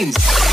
James.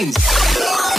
James.